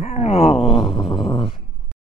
Oh.